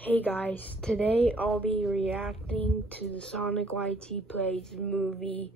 Hey guys, today I'll be reacting to the Sonic YT Playz movie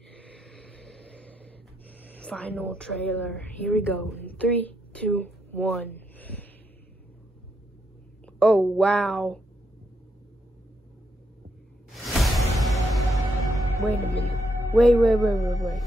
final trailer. Here we go. In three, two, one. Oh wow. Wait a minute. Wait, wait, wait, wait, wait.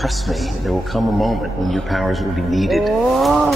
Trust me, there will come a moment when your powers will be needed. Oh,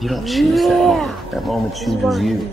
You don't choose that moment. That moment chooses you.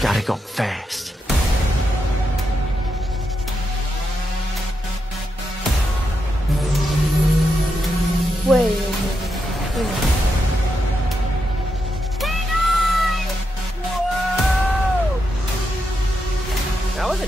gotta go Woo!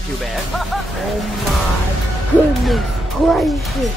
Too bad. Oh my goodness gracious!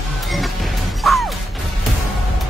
Oh!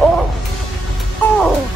Oh! Oh!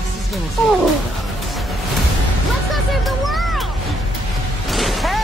Let's go save the world!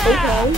Okay.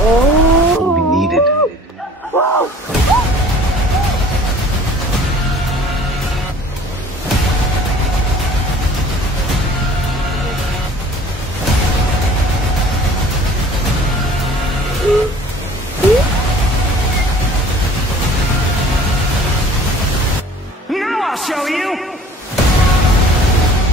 Oh! Will be needed. Whoa!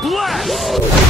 Blast!